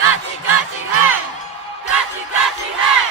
Gachi, gachi, hey! Gachi, gachi, hey!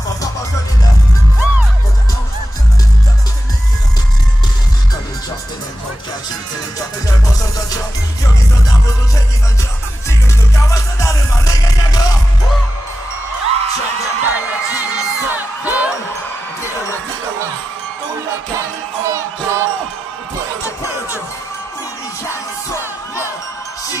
Come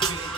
to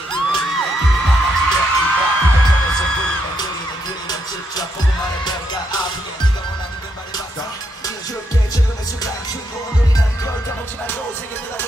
발로 새깁니다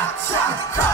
cha, cha, cha.